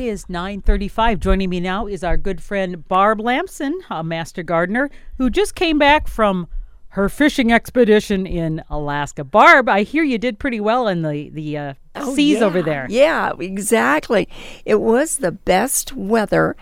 It is 9:35. Joining me now is our good friend Barb Lamson, a master gardener who just came back from her fishing expedition in Alaska. Barb, I hear you did pretty well in the the uh, Oh, seas yeah. over there. Yeah, exactly. It was the best weather.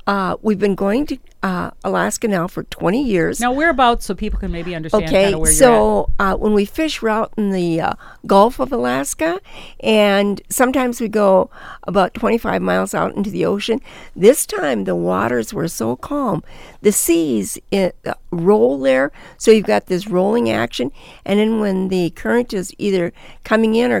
Uh, we've been going to uh, Alaska now for 20 years. Now whereabouts so people can maybe understand Okay, where you're at. so uh, when we fish, we're out in the uh, Gulf of Alaska, and sometimes we go about 25 miles out into the ocean. This time, the waters were so calm. The seas uh, roll there, so you've got this rolling action, and then when the current is either coming in or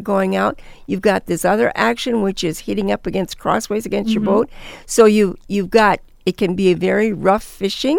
going out, you've got this other action which is hitting up against crossways against your boat. So you you've got it can be a very rough fishing,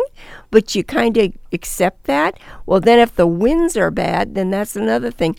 but you kind of accept that. Well, then if the winds are bad, then that's another thing.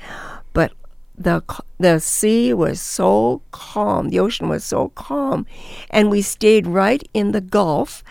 But the the sea was so calm, the ocean was so calm, and we stayed right in the Gulf,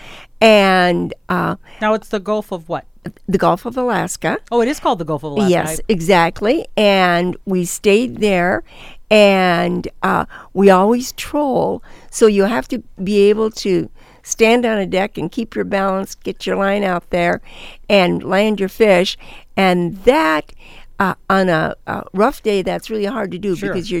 and uh, Now it's the Gulf of what? the Gulf of Alaska. Oh, it is called the Gulf of Alaska. Yes, exactly. And we stayed there, and uh, we always troll. So you have to be able to stand on a deck and keep your balance, get your line out there, and land your fish. And that. Uh, on a, a rough day, that's really hard to do Sure. because you're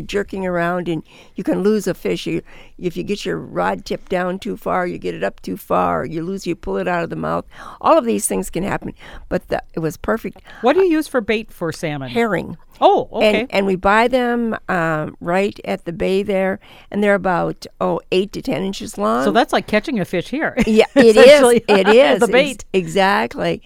jerking around and you can lose a fish. You, if you get your rod tip down too far, you get it up too far, you lose, you pull it out of the mouth. All of these things can happen, but the, it was perfect. What do you use for bait for salmon? Herring. Oh, okay. And, and we buy them um, right at the bay there, and they're about oh eight to ten inches long. so that's like catching a fish here. yeah, it is. It is the Ex- bait. exactly.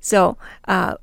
So uh,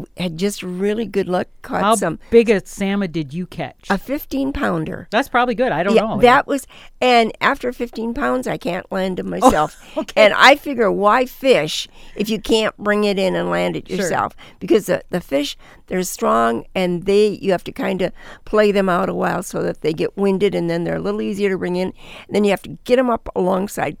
had just really good luck. Caught How some big a salmon did you catch? a fifteen pounder. That's probably good. I don't Yeah, know. that was, and after 15 pounds, I can't land them myself. Oh, okay. And I figure, why fish if you can't bring it in and land it Sure. yourself? Because the, the fish, they're strong, and they you have to kind of play them out a while so that they get winded, and then they're a little easier to bring in. And then you have to get them up alongside,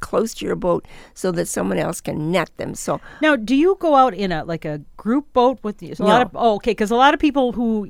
close to your boat, so that someone else can net them. So Now, do you go out in a like a group boat with a lot No. of oh okay because a lot of people who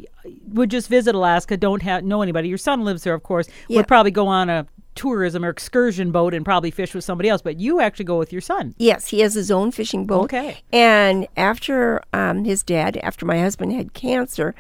would just visit Alaska don't have know anybody. Your son lives there, of course. Yeah. Would probably go on a tourism or excursion boat and probably fish with somebody else. But you actually go with your son. Yes, he has his own fishing boat. Okay. And after um, his dad, after my husband had cancer,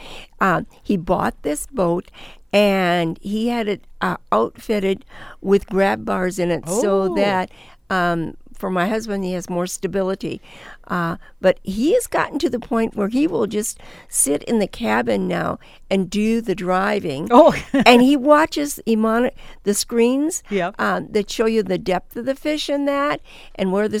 um, he bought this boat and he had it uh, outfitted with grab bars in it Oh. so that. Um, for my husband, he has more stability. Uh, but he has gotten to the point where he will just sit in the cabin now and do the driving. Oh. and he watches he monitor the screens Yep. um, that show you the depth of the fish in that and where the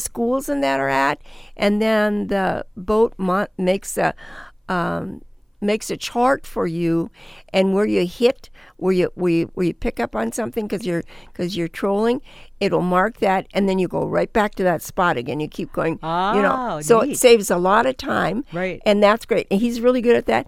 schools in that are at and then the boat mon- makes a um, makes a chart for you and where you hit where you where you, where you pick up on something because you're because you're trolling it'll mark that and then you go right back to that spot again you keep going you Oh, know so neat. it saves a lot of time Right. and that's great and he's really good at that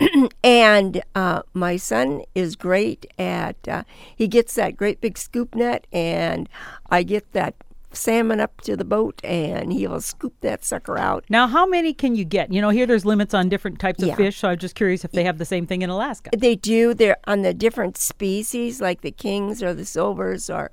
and uh, my son is great at uh, he gets that great big scoop net and i get that salmon up to the boat and he'll scoop that sucker out Now, how many can you get? You know, here there's limits on different types of Yeah. fish. So I'm just curious if they have the same thing in Alaska. they do they're on the different species like the kings or the silvers or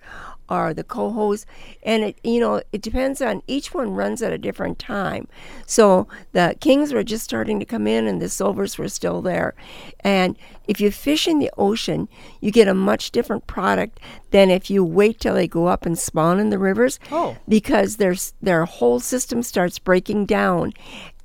or the cohos and it you know it depends on each one runs at a different time. So the kings were just starting to come in and the silvers were still there. And if you fish in the ocean you get a much different product than if you wait till they go up and spawn in the rivers Oh. because their their whole system starts breaking down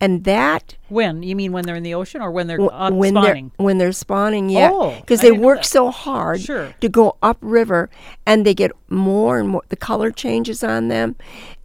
and that When you mean when they're in the ocean or when they're Wh- when spawning? they're when they're spawning, yeah, Oh, because I they work so hard Sure. to go upriver, and they get more and more. The color changes on them,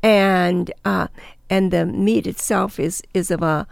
and uh, and the meat itself is is of a,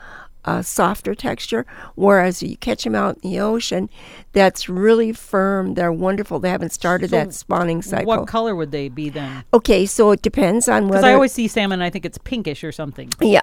a softer texture. Whereas you catch them out in the ocean, that's really firm. They're wonderful. They haven't started that spawning cycle. What color would they be then? okay, so it depends on Because I always see salmon, I think it's pinkish or something. yeah,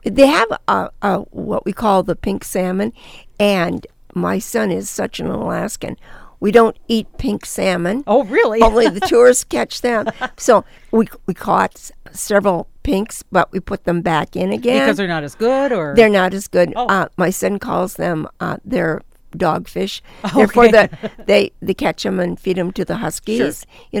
they have a, a what we call the pink salmon, and my son is such an Alaskan. We don't eat pink salmon. Oh, really? Only the tourists catch them. So we we caught several pinks, but we put them back in again. because they're not as good, or They're not as good. Oh. Uh, my son calls them uh, they're dogfish. Therefore, the, they they catch them and feed them to the huskies. You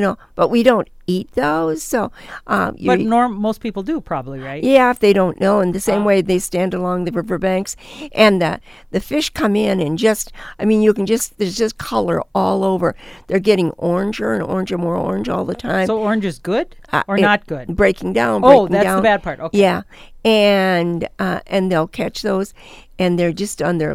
know, but we don't eat those. So, um, But norm most people do probably, right? yeah, if they don't know, in the same Ah. way they stand along the riverbanks, and the the fish come in and just, I mean, you can just there's just color all over. They're getting oranger and oranger, more orange all the time. So orange is good Uh, or it- not good? Breaking down. Oh, that's down. the bad part. Okay. Yeah, and uh, and they'll catch those, and they're just on their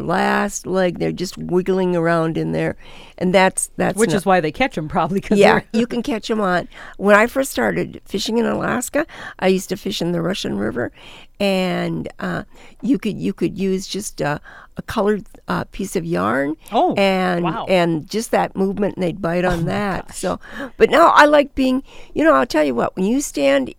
last leg. They're just wiggling around in there, and that's that's Which not- is why they catch them probably yeah, you can catch them on. When I first started fishing in Alaska, I used to fish in the Russian River, and uh, you could you could use just a, a colored uh, piece of yarn. Oh, and wow. Oh and just that movement, and they'd bite on that. So, but now I like being. You know, I'll tell you what. When you stand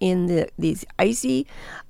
in the these icy,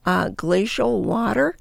uh, glacial water.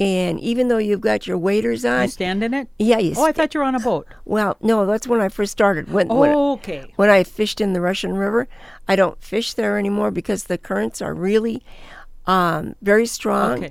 And even though you've got your waders on, you stand in it. yeah, you. Oh, I thought you were on a boat. well, no, that's when I first started. When, when okay. when I fished in the Russian River. I don't fish there anymore because the currents are really um, very strong.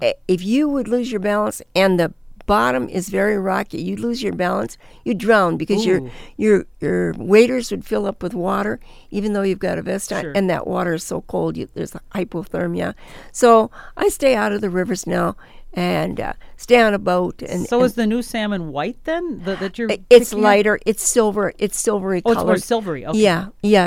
Okay. If you would lose your balance and the bottom is very rocky, you lose your balance, you drown because your Ooh. your your waders would fill up with water, even though you've got a vest on, Sure. and that water is so cold. You, there's hypothermia. So I stay out of the rivers now and uh, stay on a boat. And So and is the new salmon white then that, that you're? it's picking up? lighter. It's silver. It's silvery Oh, it's more silvery. Okay. Yeah, yeah,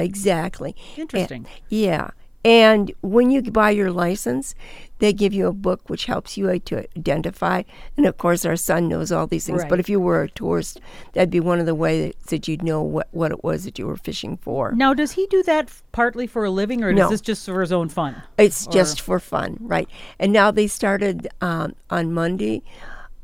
exactly. Interesting. And- yeah. And when you buy your license, they give you a book which helps you to identify. And of course, our son knows all these things. Right. But if you were a tourist, that'd be one of the ways that you'd know what, what it was that you were fishing for. Now, does he do that partly for a living, or No. is this just for his own fun? It's just for fun, right? And now they started um, on Monday,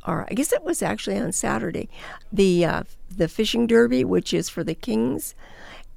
or I guess it was actually on Saturday, the uh, the fishing derby, which is for the kings,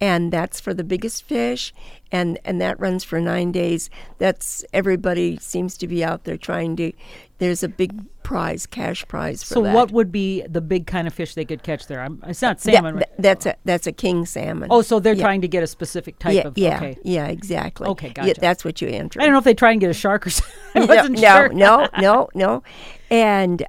and that's for the biggest fish, and and that runs for nine days. That's everybody seems to be out there trying to. There's a big prize, cash prize for So, that. what would be the big kind of fish they could catch there? I'm, it's not That- salmon. that- that's a that's a king salmon. oh, so they're yeah. trying to get a specific type yeah, of. yeah, Okay. yeah, exactly. Okay, Yeah, gotcha. that's what you enter. I don't know if they try and get a shark or something. No, wasn't no, sure. no, no, no, and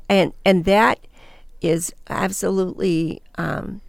and and that is absolutely, um,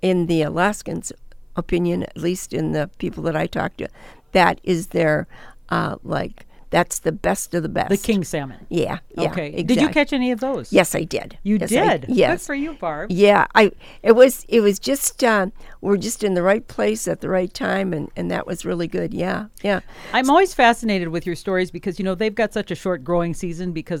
in the Alaskans' opinion, at least in the people that I talk to, that is their uh, like that's the best of the best. The king salmon. Yeah. Yeah. okay. Exactly. Did you catch any of those? Yes, I did. You Yes, I- did. yes. Good for you, Barb. Yeah, I it was it was just uh, we're just in the right place at the right time, and and that was really good. Yeah, yeah. I'm always fascinated with your stories because you know they've got such a short growing season because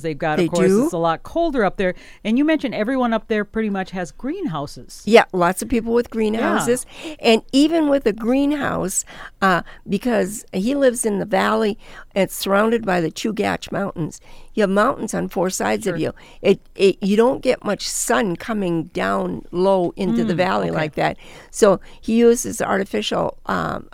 they've got They of course do. it's a lot colder up there. And you mentioned everyone up there pretty much has greenhouses. Yeah, lots of people with greenhouses, and even with a greenhouse, uh, because he lives in the valley, it's surrounded by the Chugach Mountains. You have mountains on four sides of you. It, it you don't get much sun coming down low into the valley okay. like that. So he uses artificial um,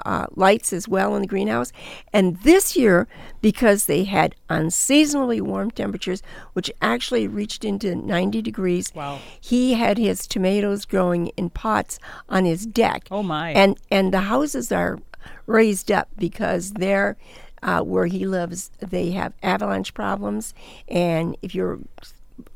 uh, lights as well in the greenhouse. And this year, because they had unseasonably warm temperatures, which actually reached into 90 degrees, Wow. he had his tomatoes growing in pots on his deck. Oh, my. And and the houses are raised up because they're uh, where he lives. They have avalanche problems, and if you're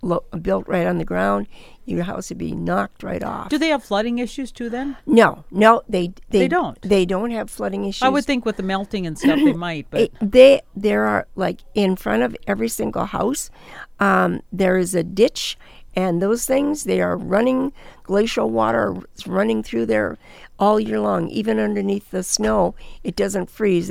lo- built right on the ground, your house would be knocked right off. Do they have flooding issues too then? no, no, they they, They don't? They don't have flooding issues. I would think with the melting and stuff they might, but It- they there are like in front of every single house um, there is a ditch and those things they are running glacial water is running through there all year long even underneath the snow it doesn't freeze.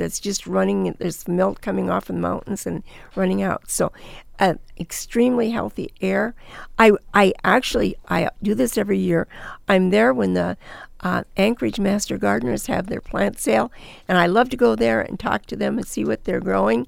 It's just running there's melt coming off of the mountains and running out. So uh, extremely healthy air. I i actually i do this every year. I'm there when the uh, Anchorage Master Gardeners have their plant sale, and I love to go there and talk to them and see what they're growing.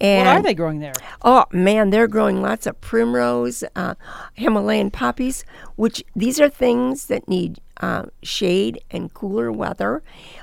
And what are they growing there? Oh man, they're growing lots of primrose, uh, Himalayan poppies, which these are things that need uh, shade and cooler weather.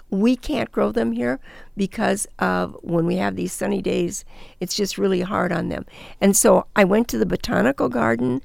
We can't grow them here because of when we have these sunny days, it's just really hard on them. And so I went to the botanical garden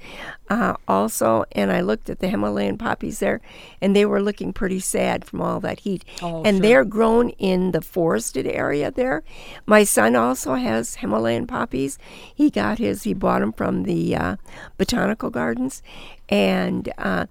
uh, also, and I looked at the Himalayan poppies there, and they were looking pretty sad from all that heat. Oh, and sure. they're grown in the forested area there. My son also has Himalayan poppies. He got his, he bought them from the uh, botanical gardens. And uh,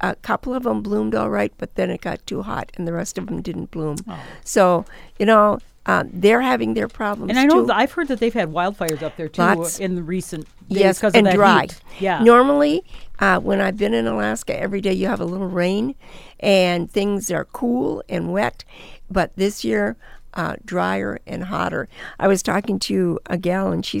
a couple of them bloomed all right, but then it got too hot, and the rest of them didn't bloom. So you know, um, they're having their problems And I know too. I've heard that they've had wildfires up there too Lots. in the recent days yes, because and of that dry. heat. Yeah. Normally, uh, when I've been in Alaska, every day you have a little rain, and things are cool and wet. But this year, uh, drier and hotter. I was talking to a gal, and she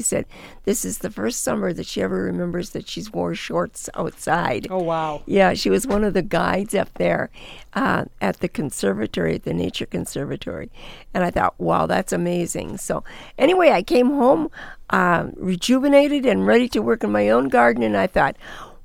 said this is the first summer that she ever remembers that she's wore shorts outside. oh wow. Yeah, she was one of the guides up there uh, at the conservatory, at the Nature Conservatory. And I thought, wow, that's amazing. So, anyway, I came home um, rejuvenated and ready to work in my own garden. And I thought,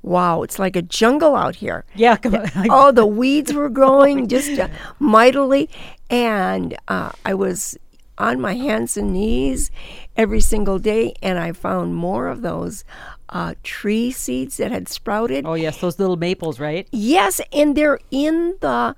wow, it's like a jungle out here. Yeah. Come on. Oh, the weeds were growing just uh, mightily. And uh, I was on my hands and knees every single day, and I found more of those uh, tree seeds that had sprouted. oh yes, those little maples, right? Yes, and they're in the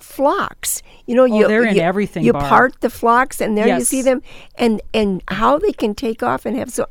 phlox. You know, you Oh, they're in you, everything, You part the phlox, and there you see them, and and how they can take off and have so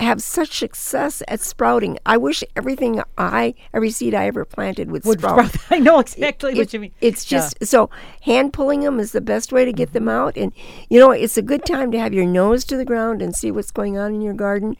have such success at sprouting. I wish everything I every seed I ever planted would, Would sprout. sprout- I know exactly what It- you mean. It's Yeah. just so hand pulling them is the best way to get them out, and you know it's a good time to have your nose to the ground and see what's going on in your garden.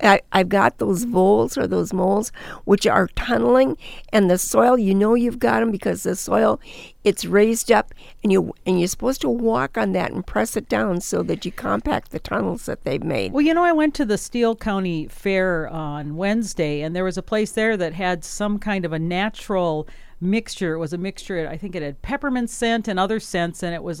I, I've got those voles or those moles which are tunneling, and the soil you know you've got them because the soil it's raised up, and you and you're supposed to walk on that and press it down so that you compact the tunnels that they've made. Well, you know, I went to the Steele County Fair on Wednesday, and there was a place there that had some kind of a natural mixture. It was a mixture. I think it had peppermint scent and other scents, and it was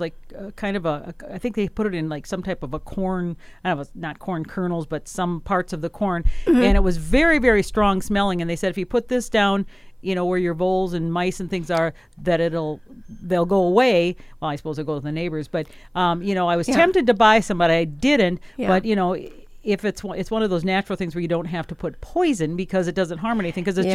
like uh, kind of a. a- I think they put it in like some type of a corn. I don't know, not corn kernels, but some parts of the corn, and it was very, very strong smelling. And they said if you put this down. You know where your voles and mice and things are, that it'll they'll go away. Well, I suppose it'll go to the neighbors, but um, you know I was Yeah. tempted to buy some, but I didn't. Yeah. But you know, if it's one- it's one of those natural things where you don't have to put poison because it doesn't harm anything because it's Yeah.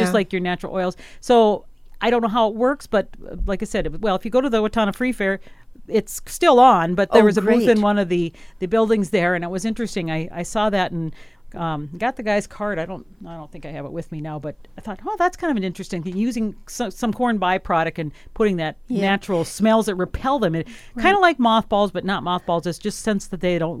just like your natural oils. So I don't know how it works, but like I said, well, if you go to the Watana Free Fair, it's still on. But there Oh, was a booth in one of the the buildings there, and it was interesting. I I saw that and. Um, got the guy's card. I don't. I don't think I have it with me now, but I thought, oh, that's kind of an interesting thing. Using so, some corn byproduct and putting that natural smells that repel them. It kind of like mothballs, but not mothballs. It's just scents that they don't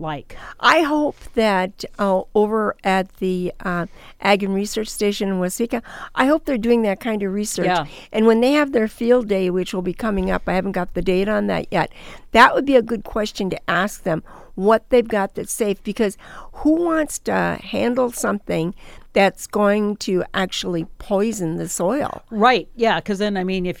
like. I hope that uh, over at the uh, Ag and Research Station in Waseca, I hope they're doing that kind of research. Yeah. And when they have their field day, which will be coming up, I haven't got the date on that yet, that would be a good question to ask them what they've got that's safe because who wants to handle something that's going to actually poison the soil? Right. Yeah. Because then, I mean, if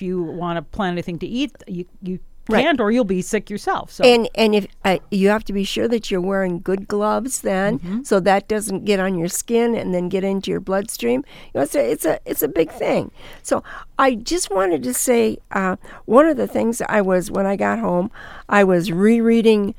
you want to plant anything to eat, you you Right. can't, or you'll be sick yourself. So And and if uh, you have to be sure that you're wearing good gloves, then Mm-hmm. so that doesn't get on your skin and then get into your bloodstream. You know, it's a it's a it's a big thing. So I just wanted to say uh, one of the things I was when I got home, I was rereading.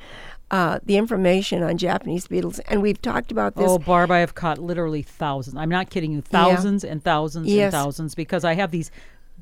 Uh, the information on Japanese beetles, and we've talked about this. oh, Barb, I have caught literally thousands. I'm not kidding you, thousands and thousands Yes. and thousands because I have these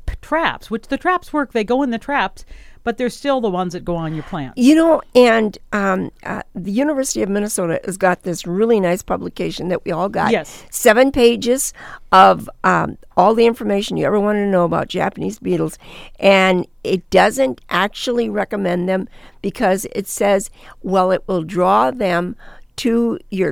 p- traps, which the traps work. They go in the traps, but they're still the ones that go on your plants. You know, and um, uh, the University of Minnesota has got this really nice publication that we all got. Yes. Seven pages of um, all the information you ever wanted to know about Japanese beetles. And it doesn't actually recommend them because it says, well, it will draw them to your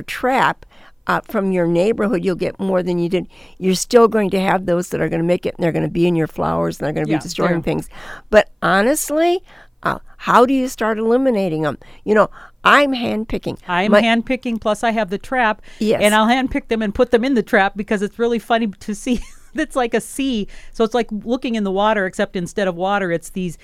trap. Uh, from your neighborhood, you'll get more than you did. You're still going to have those that are going to make it, and they're going to be in your flowers, and they're going to Yeah, be destroying they're- things. But honestly, uh, how do you start eliminating them? You know, I'm handpicking. I'm My- hand picking, plus I have the trap. Yes. And I'll hand pick them and put them in the trap because it's really funny to see. it's like a sea. So it's like looking in the water, except instead of water, it's these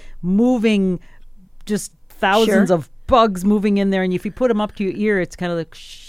moving, just thousands Sure. of bugs moving in there. And if you put them up to your ear, it's kind of like shh.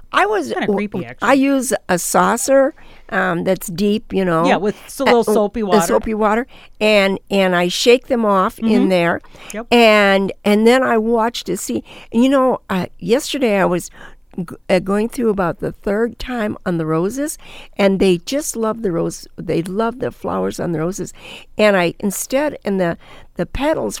I was Kinda creepy, actually. I use a saucer um, that's deep, you know. Yeah, with a little uh, soapy water. Mm-hmm. soapy water, and and I shake them off in there, Yep. and and then I watch to see. You know, uh, yesterday I was g- uh, going through about the third time on the roses, and they just love the rose. They love the flowers on the roses, and I instead and the the petals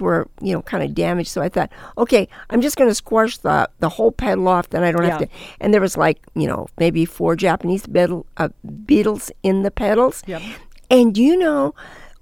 were you know kind of damaged. So I thought, okay, I'm just going to squash the the whole petal off. Then I don't have to. And there was like you know maybe four Japanese beetle, uh, beetles in the petals. Yep. And you know,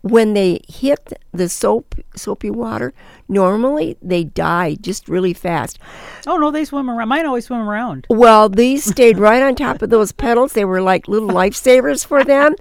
when they hit the soap soapy water, normally they die just really fast. Oh no, they swim around. Mine always swim around. Well, these stayed right on top of those petals. They were like little lifesavers for them.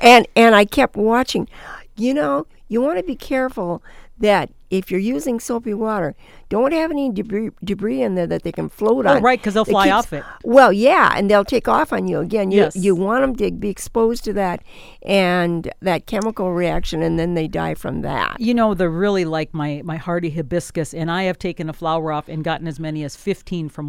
And and I kept watching. You know, you want to be careful that if you're using soapy water, don't have any debris, debris in there that they can float Oh, on. right, 'cause they'll fly keeps- off it. Well, yeah, and they'll take off on you again. You, Yes. you want them to be exposed to that and that chemical reaction, and then they die from that. You know, they're really like my my hardy hibiscus, and I have taken a flower off and gotten as many as fifteen from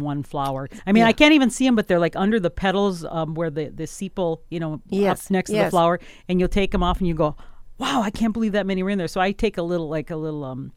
one flower. I mean, I can't even see them, but they're like under the petals um, where the the sepal, you know, Yes, next to the flower, and you'll take them off and you go, "Wow, I can't believe that many were in there." So I take a little like a little um.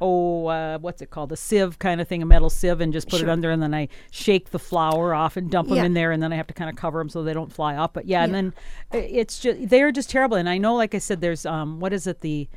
Oh, uh, what's it called? A sieve kind of thing, a metal sieve, and just put it under, and then I shake the flower off and dump them in there, and then I have to kind of cover them so they don't fly off. But yeah, and then it's just they're just terrible. And I know, like I said, there's um, what is it? The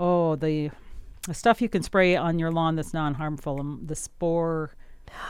oh the the stuff you can spray on your lawn that's non-harmful um, the spore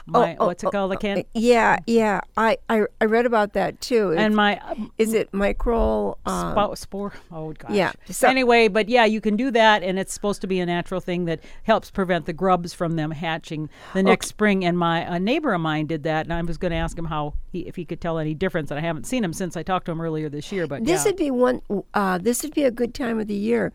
my, oh, what's it called i can't Yeah, yeah. I, I, I read about that too. It's- and my um, is it micro? Uh, spou- spore oh gosh yeah, so- anyway but yeah you can do that and it's supposed to be a natural thing that helps prevent the grubs from them hatching the next spring and my a neighbor of mine did that and i was going to ask him how he if he could tell any difference and i haven't seen him since i talked to him earlier this year but This yeah. would be one. Uh, this would be a good time of the year.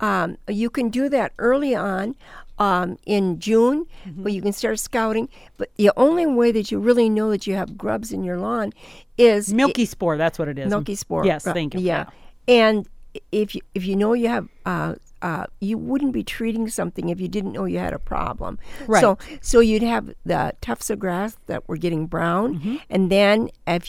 Um, you can do that early on um, in June, Mm-hmm. where you can start scouting. But the only way that you really know that you have grubs in your lawn is milky spore that's what it is milky spore. yes Uh, thank you Yeah, and if you if you know you have. Uh, uh, you wouldn't be treating something if you didn't know you had a problem. Right. So, so you'd have the tufts of grass that were getting brown, Mm-hmm. and then if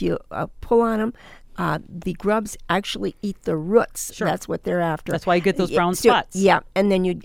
you uh, pull on them, uh, the grubs actually eat the roots. Sure. That's what they're after. That's why you get those brown so- spots. Yeah, and then you,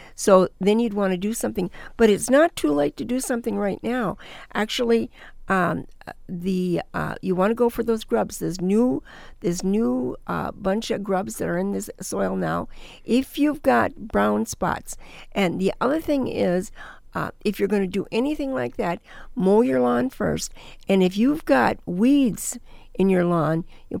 so then you'd want to do something, but it's not too late to do something right now. Actually, um, the uh, you want to go for those grubs. There's new, there's new uh, bunch of grubs that are in this soil now. If you've got brown spots, and the other thing is. Uh, if you're going to do anything like that, mow your lawn first. And if you've got weeds in your lawn, you'll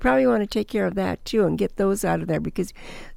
probably want to take care of that too and get those out of there because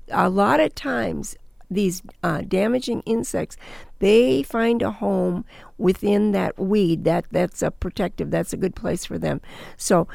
a lot of times these uh, damaging insects they find a home within that weed that that's a protective that's a good place for them. So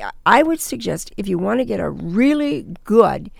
I- i would suggest if you want to get a really good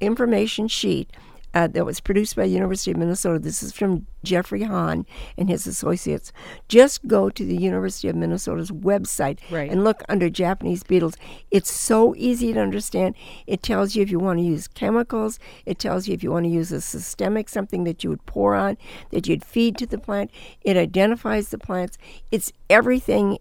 information sheet uh, that was produced by University of Minnesota. This is from Jeffrey Hahn and his associates. Just go to the University of Minnesota's website Right. and look under Japanese beetles. It's so easy to understand. It tells you if you want to use chemicals. It tells you if you want to use a systemic, something that you would pour on, that you'd feed to the plant. It identifies the plants. It's everything,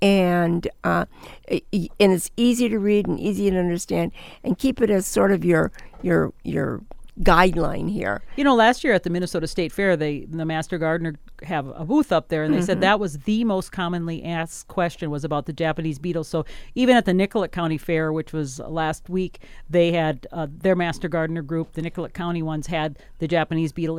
and uh, and it's easy to read and easy to understand. And keep it as sort of your your your guideline here. You know, last year at the Minnesota State Fair, they the Master Gardener have a booth up there, and they Mm-hmm. said that was the most commonly asked question was about the Japanese beetle. So even at the Nicollet County Fair, which was last week, they had uh, their Master Gardener group. The Nicollet County ones had the Japanese beetle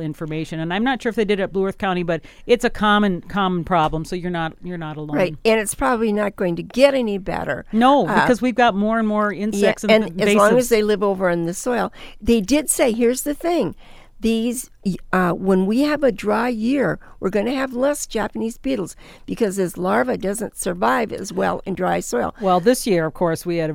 information, and I'm not sure if they did it at Blue Earth County, but it's a common common problem. So you're not you're not alone. Right, and it's probably not going to get any better. No, Uh, because we've got more and more Yeah, insects and and, as long as they live over in the soil, they did say, here's the thing. These, uh, when we have a dry year, we're going to have less Japanese beetles because this larva doesn't survive as well in dry soil. well, this year, of course, we had a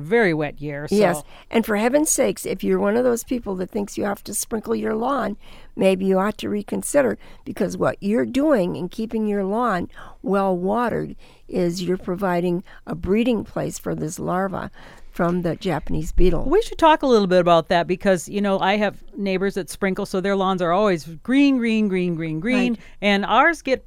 very wet year. So. Yes, and for heaven's sakes, if you're one of those people that thinks you have to sprinkle your lawn, maybe you ought to reconsider because what you're doing in keeping your lawn well watered is you're providing a breeding place for this larva from the Japanese beetle. We should talk a little bit about that because you know I have neighbors that sprinkle, so their lawns are always green, green, green, green, green, Right. and ours get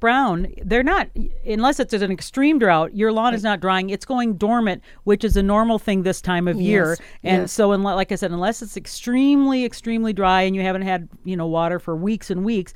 brown. They're not unless it's an extreme drought. Your lawn is not drying; it's going dormant, which is a normal thing this time of year. And yes. so, like I said, unless it's extremely, extremely dry and you haven't had you know water for weeks and weeks.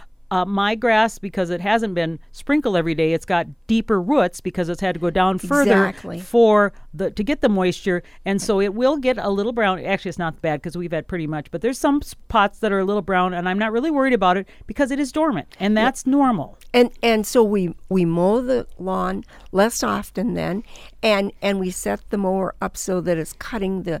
Uh, my grass, because it hasn't been sprinkled every day, it's got deeper roots because it's had to go down further Exactly. for the to get the moisture, and so it will get a little brown. Actually, it's not bad because we've had pretty much, but there's some spots that are a little brown, and I'm not really worried about it because it is dormant, and that's normal. And and so we we mow the lawn less often then, and and we set the mower up so that it's cutting the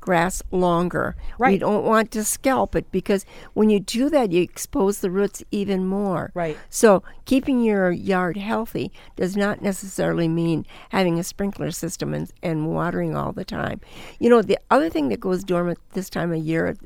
grass longer. Right. We don't want to scalp it because when you do that, you expose the roots even more. Right. So keeping your yard healthy does not necessarily mean having a sprinkler system and, and watering all the time. You know, the other thing that goes dormant this time of year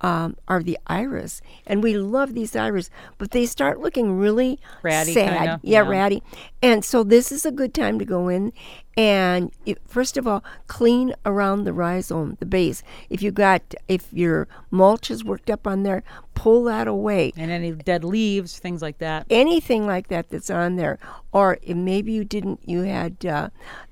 um, are the iris, and we love these iris, but they start looking really Ratty sad. kinda, Yeah, yeah. ratty. And so this is a good time to go in and it, first of all clean around the rhizome, the base. If you got if your mulch is worked up on there, pull that away And any dead leaves, things like that. anything like that that's on there, or if maybe you didn't, you had uh,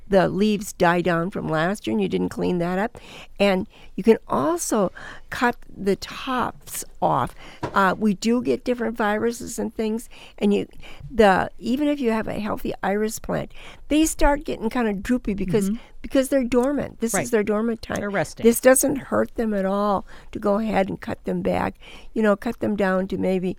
the leaves die down from last year and you didn't clean that up, and you can also cut the tops off. Uh, we do get different viruses and things, and you the even if you have a healthy iris plant, they start getting kind of droopy because because they're dormant. This Right. is their dormant time. They're resting. This doesn't hurt them at all to go ahead and cut them back. You know, cut them down to maybe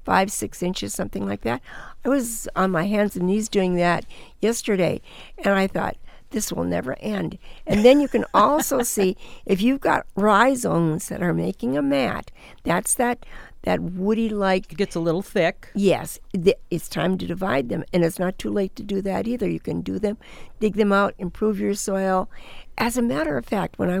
five, six inches, something like that. I was on my hands and knees doing that yesterday, and I thought, this will never end. And then you can also see if you've got rhizomes that are making a mat, that's that that woody like It gets a little thick. Yes, th- it's time to divide them, and it's not too late to do that either. You can do them, dig them out, improve your soil. As a matter of fact, when I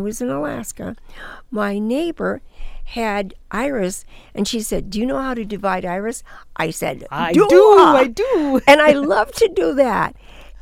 was in Alaska, my neighbor had iris, and she said, "Do you know how to divide iris?" I said, I "Do, do, I?" I do. and I love to do that.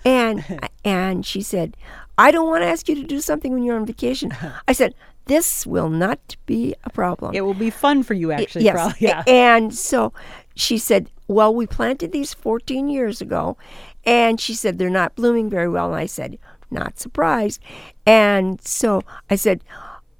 And and she said, "I don't want to ask you to do something when you're on vacation." I said, "This will not be a problem." It will be fun for you, actually. yes. Probably. Yeah. And so she said, Well, we planted these 14 years ago. And she said, They're not blooming very well. And I said, Not surprised. And so I said,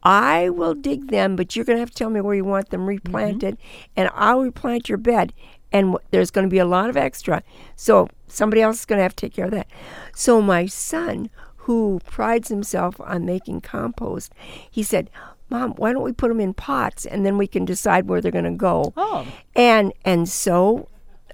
I will dig them, but you're going to have to tell me where you want them mm-hmm. replanted, and I'll replant your bed. And w- there's going to be a lot of extra. So somebody else is going to have to take care of that. So my son, who prides himself on making compost, he said, Mom, why don't we put them in pots and then we can decide where they're going to go? Oh. And and so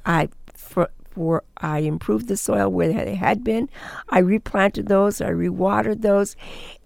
I for, for I improved the soil where they had been. I replanted those, I rewatered those,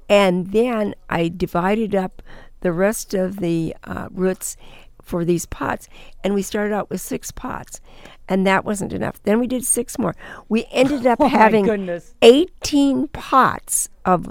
and then I divided up the rest of the uh, roots for these pots. And we started out with six pots, and that wasn't enough. Then we did six more. We ended up Oh, having 18 pots of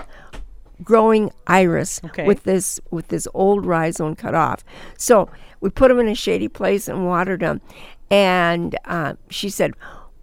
growing iris Okay. with this with this old rhizome cut off. So we put them in a shady place and watered them. And uh, she said,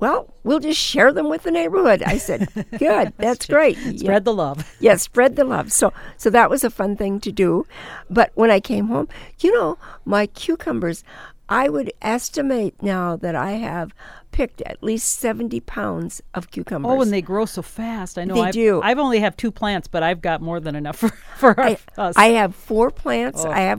"Well, we'll just share them with the neighborhood." I said, "Good, that's great." Yeah. Spread the love. Yeah, spread the love. So so that was a fun thing to do. But when I came home, you know, my cucumbers, I would estimate now that I have picked at least 70 pounds of cucumbers. Oh, and they grow so fast. I know. They I've, do. I've only have two plants, but I've got more than enough for for I, us. I have four plants. I have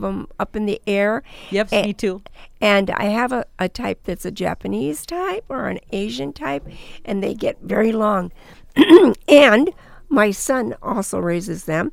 them up in the air. yep, A- me too. And I have a, a type that's a Japanese type or an Asian type, and they get very long. and my son also raises them.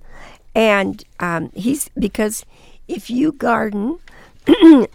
And um, he's because if you garden, you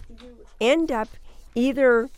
end up either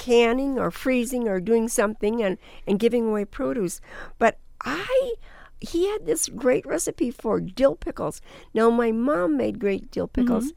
canning or freezing or doing something and, and giving away produce. But I he had this great recipe for dill pickles. Now my mom made great dill mm-hmm. pickles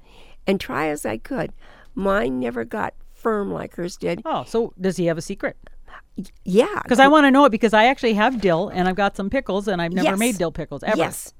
and try as I could, mine never got firm like hers did. Oh, so does he have a secret? Yeah. Because I want to know it because I actually have dill and I've got some pickles and I've never Yes. made dill pickles ever. Yes.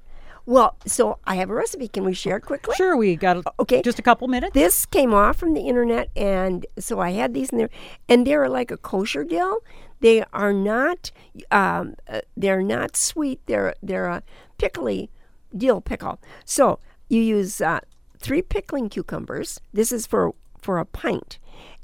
Well, so I have a recipe. Can we share it quickly? Sure, we got a- Okay. just a couple minutes. This came off from the internet, and so I had these in there, and they're like a kosher dill. They are not, um, uh, they're not sweet. They're they're a pickly dill pickle. So you use uh, three pickling cucumbers. This is for for a pint,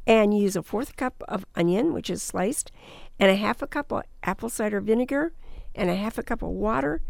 and you use a fourth cup of onion, which is sliced, and a half a cup of apple cider vinegar, and a half a cup of water,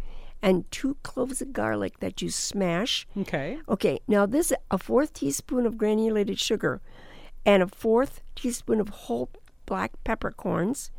and two cloves of garlic that you smash. Okay. Okay, now this a fourth teaspoon of granulated sugar, and a fourth teaspoon of whole black peppercorns,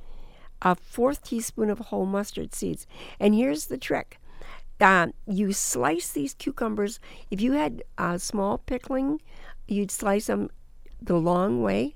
a fourth teaspoon of whole mustard seeds. And here's the trick. Uh, you slice these cucumbers. If you had uh, small pickling, you'd slice them the long way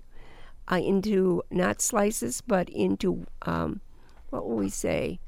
uh, into not slices, but into um, what will we say?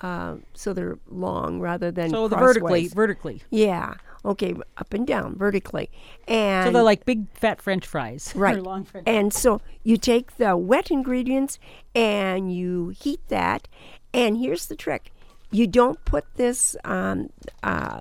Uh, so they're long rather than So the vertically, vertically. Yeah. Okay, up and down vertically, and So they're like big fat French fries. Right. Long French. And so you take the wet ingredients and you heat that. And here's the trick you don't put this um, uh,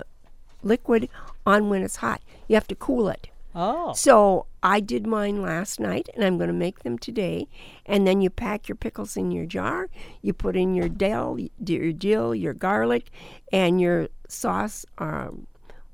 liquid on when it's hot, you have to cool it. Oh. So I did mine last night, and I'm going to make them today. And then you pack your pickles in your jar. You put in your dill, your dill, your garlic, and your sauce. Um,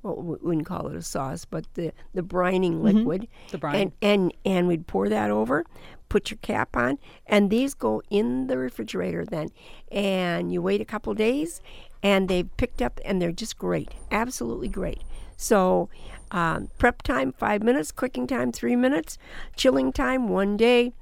well, we wouldn't call it a sauce, but the the brining liquid. Mm-hmm. The brine. And and and we'd pour that over. Put your cap on, and these go in the refrigerator then. And you wait a couple days, and they've picked up, and they're just great, absolutely great. So, um, prep time five minutes, cooking time three minutes, chilling time one day.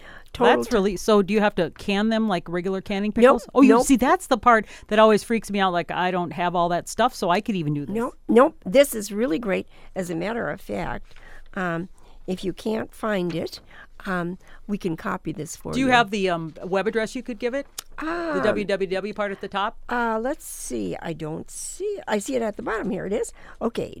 Total That's really so. Do you have to can them like regular canning pickles? oh, you nope. see, that's the part that always freaks me out. Like I don't have all that stuff, so I could even do this. Nope, nope. This is really great. As a matter of fact, um, if you can't find it, um, we can copy this for you. Do you. you have the um, web address you could give it? Ah, The www part at the top. uh, let's see. I don't see. I see it at the bottom. Here it is. Okay,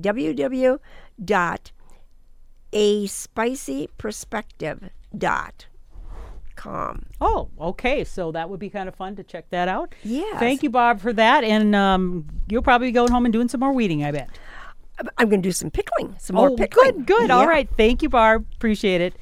www. dot a spicy perspective dot com. Oh, okay. So that would be kind of fun to check that out. Yes. Thank you, Barb, for that. And um, you'll probably be going home and doing some more weeding, I bet. I'm going to do some pickling. Some more oh, pickling. good, good. All Yeah. right. Thank you, Barb. Appreciate it.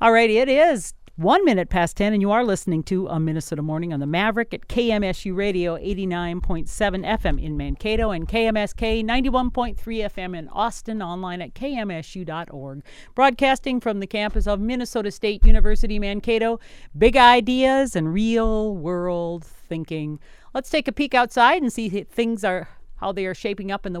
All right. It is one minute past 10, and you are listening to a Minnesota Morning on the Maverick at KMSU Radio 89.7 FM in Mankato and KMSK 91.3 FM in Austin, online at kmsu.org. Broadcasting from the campus of Minnesota State University, Mankato. Big ideas and real world thinking. Let's take a peek outside and see if things are how they are shaping up in the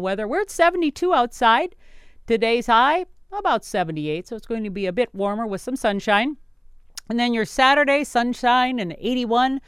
weather. We're at 72 outside. Today's high about 78, so it's going to be a bit warmer with some sunshine. And then your Saturday, sunshine and 81.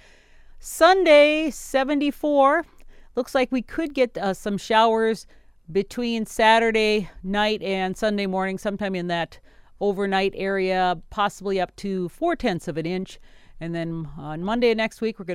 Sunday, 74. Looks like we could get uh, some showers between Saturday night and Sunday morning, sometime in that overnight area, possibly up to four tenths of an inch. And then on Monday next week, we're going to